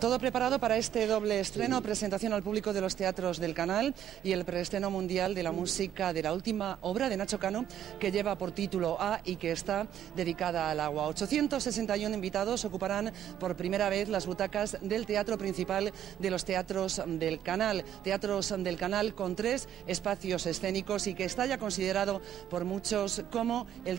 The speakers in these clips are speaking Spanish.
Todo preparado para este doble estreno, presentación al público de los teatros del canal y el preestreno mundial de la música de la última obra de Nacho Cano, que lleva por título A y que está dedicada al agua. 861 invitados ocuparán por primera vez las butacas del teatro principal de los teatros del canal. Teatros del canal con tres espacios escénicos y que está ya considerado por muchos como el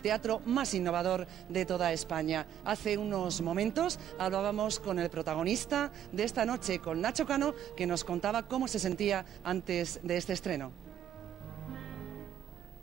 teatro más innovador de toda España. Hace unos momentos hablábamos con el protagonista de esta noche con Nacho Cano, que nos contaba cómo se sentía antes de este estreno.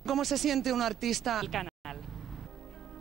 ¿Cómo se siente un artista?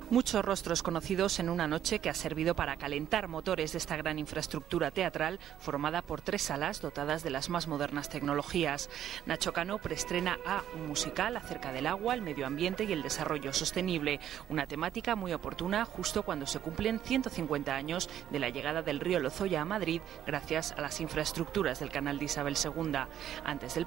Muchos rostros conocidos en una noche que ha servido para calentar motores de esta gran infraestructura teatral formada por tres salas dotadas de las más modernas tecnologías. Nacho Cano preestrena a un musical acerca del agua, el medio ambiente y el desarrollo sostenible, una temática muy oportuna justo cuando se cumplen 150 años de la llegada del río Lozoya a Madrid gracias a las infraestructuras del canal de Isabel II. Antes del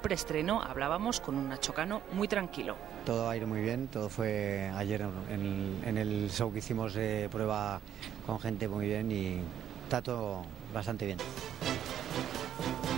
preestreno hablábamos con un Nacho Cano muy tranquilo. Todo va a ir muy bien, todo fue ayer en el el show que hicimos de prueba con gente muy bien y está todo bastante bien.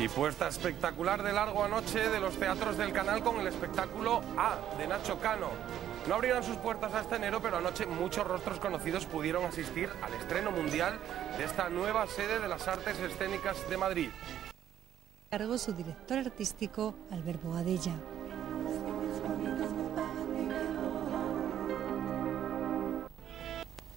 Y puesta espectacular de largo anoche de los teatros del canal con el espectáculo A de Nacho Cano. No abrirán sus puertas hasta enero, pero anoche muchos rostros conocidos pudieron asistir al estreno mundial de esta nueva sede de las artes escénicas de Madrid. Cargo su director artístico, Alberto Adella.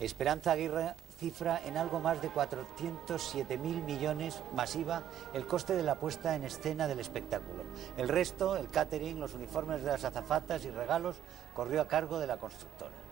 Esperanza Aguirre cifra en algo más de 407.000 millones masiva el coste de la puesta en escena del espectáculo. El resto, el catering, los uniformes de las azafatas y regalos, corrió a cargo de la constructora.